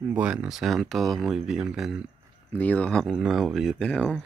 Bueno, sean todos muy bienvenidos a un nuevo video.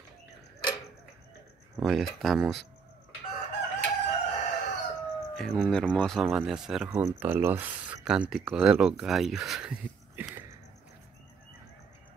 Hoy estamos en un hermoso amanecer junto a los cánticos de los gallos.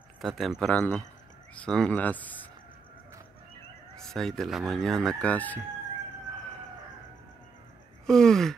Está temprano, son las 6 de la mañana casi. Pero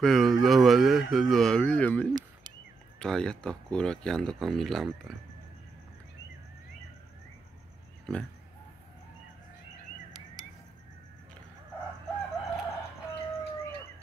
no amanece todavía. Todavía está oscuro aquí ando con mi lámpara.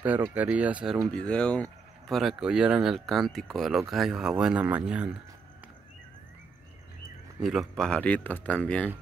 Pero quería hacer un video para que oyeran el cántico de los gallos a buena mañana. Y los pajaritos también.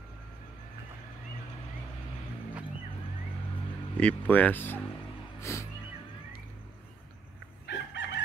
Y pues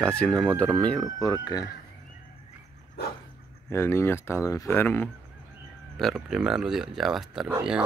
Casi no hemos dormido porque el niño ha estado enfermo. Pero primero Dios ya va a estar bien.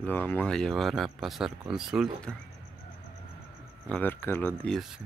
Lo vamos a llevar a pasar consulta. A ver qué lo dice.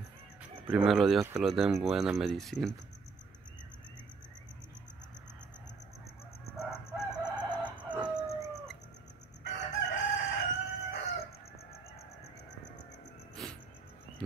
Primero Dios que lo den buena medicina.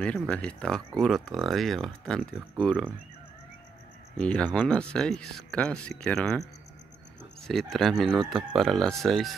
Miren, si está oscuro todavía, bastante oscuro. Y ya son las 6 casi, quiero ver. Sí, 3 minutos para las 6.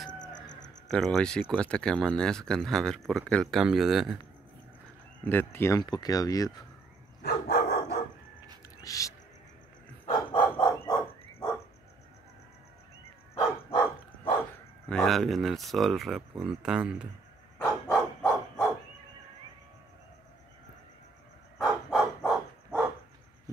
Pero hoy sí cuesta que amanezcan, a ver por qué el cambio de, de tiempo que ha habido. Allá viene el sol repuntando.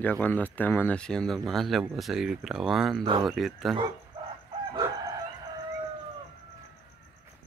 Ya cuando esté amaneciendo más les voy a seguir grabando ahorita.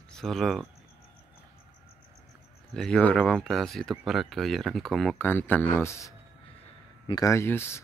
Solo les iba a grabar un pedacito para que oyeran cómo cantan los gallos.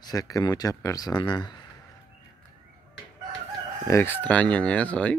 Sé que muchas personas extrañan eso, ¿eh?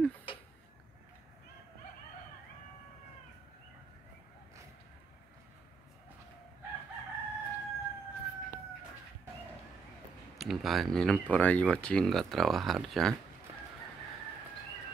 Vaya, miren por ahí va chinga a trabajar ya.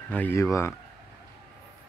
Ahí va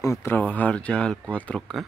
a trabajar ya al 4K.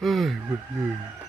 Ay,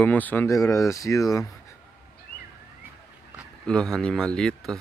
cómo son de agradecidos los animalitos.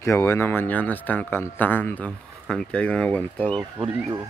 Que a buena mañana están cantando aunque hayan aguantado frío.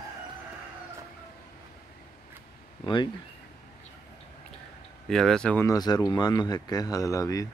Y a veces uno ser humano se queja de la vida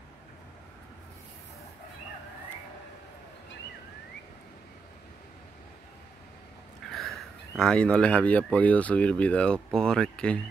Ay, no les había podido subir videos porque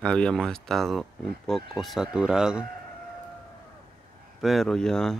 habíamos estado un poco saturados. Pero ya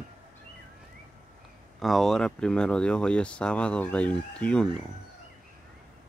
ahora primero Dios, hoy es sábado 21.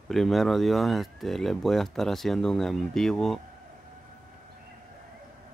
Primero Dios, este les voy a estar haciendo un en vivo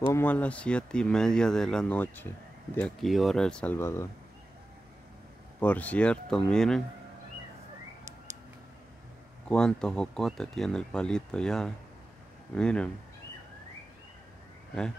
como a las siete y media de la noche de aquí hora El Salvador. Por cierto, miren cuántos jocotes tiene el palito ya. Miren. ¿Eh?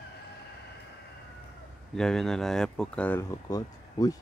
Ya viene la época del jocote. Uy.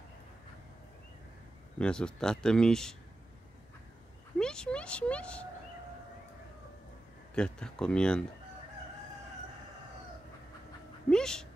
Me asustaste, Mish. Mish, Mish, Mish. ¿Qué estás comiendo? Mish.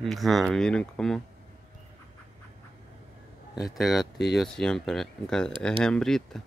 Miren cómo Este gatillo siempre es hembrita.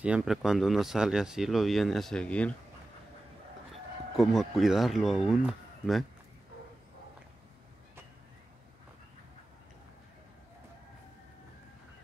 Siempre cuando uno sale así lo viene a seguir. Como a cuidarlo a uno, ¿ve?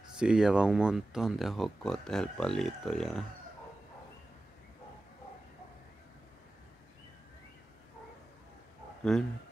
Sí, lleva un montón de jocotes el palito ya.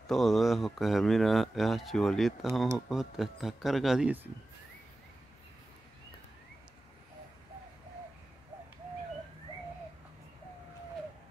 Todo eso que se mira, esas chibolitas son jocotes, está cargadísimo.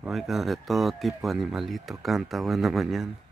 Oigan, de todo tipo de animalito canta buena mañana.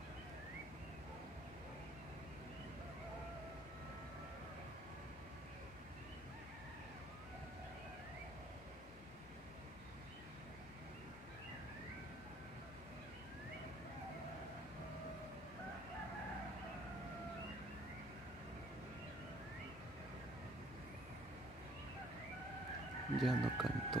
Ya no cantó.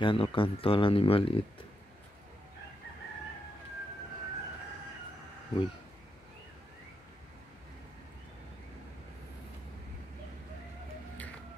Ya no cantó el animalito. Uy.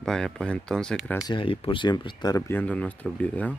Vaya, pues entonces gracias ahí por siempre estar viendo nuestros videos.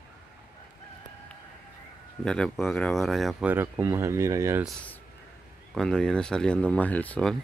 Ya les voy a grabar allá afuera cómo se mira ya el, cuando viene saliendo más el sol.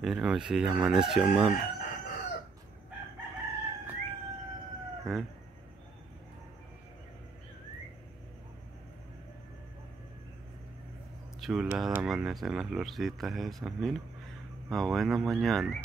Mira, hoy sí amaneció más. ¿Eh? Chulada amanecen las florcitas esas, mira. A buena mañana.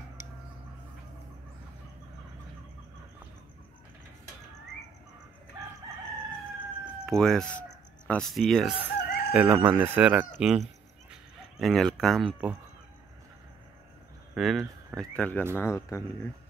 Pues así es el amanecer aquí en el campo. Miren, ahí está el ganado también.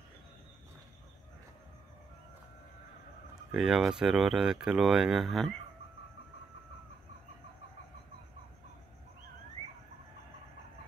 Que ya va a ser hora de que lo vayan a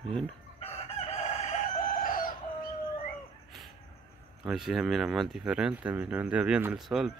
Bien. Hoy sí se mira más diferente, mira donde viene el sol.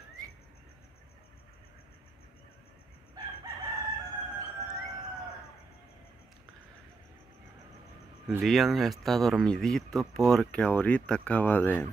Lian está dormidito porque ahorita acaba de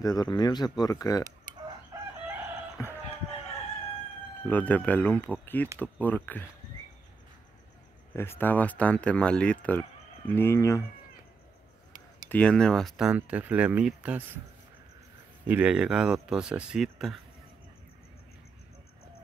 de dormirse porque los desveló un poquito porque está bastante malito el niño. Tiene bastante flemitas y le ha llegado tosecita.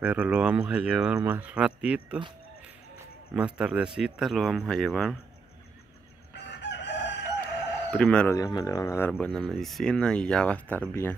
Pero lo vamos a llevar más ratito más tardecita lo vamos a llevar. Primero Dios me le van a dar buena medicina y ya va a estar bien.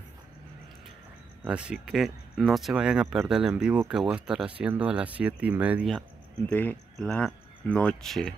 Así que no se vayan a perder el en vivo que voy a estar haciendo a las 7 y media de la noche.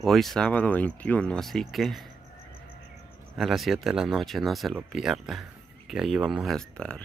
Hoy sábado 21, así que a las 7 de la noche no se lo pierda, que ahí vamos a estar.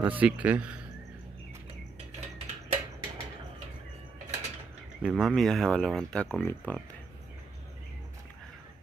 Así que mi mami ya se va a levantar con mi papi,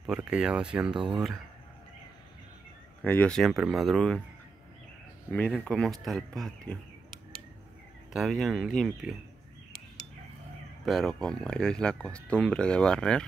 porque ya va siendo hora. Ellos siempre madrugan. Miren cómo está el patio. Está bien limpio. Pero como es la costumbre de barrer.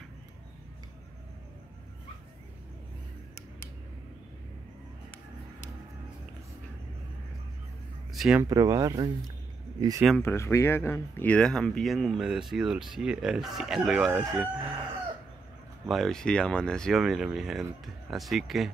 Siempre barren y siempre riegan y dejan bien humedecido el, cielo, el cielo, iba a decir. Vaya, hoy sí amaneció, miren mi gente. Así que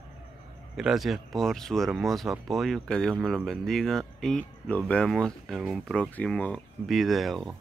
Gracias por su hermoso apoyo, que Dios me los bendiga y nos vemos en un próximo video.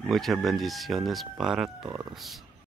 Muchas bendiciones para todos.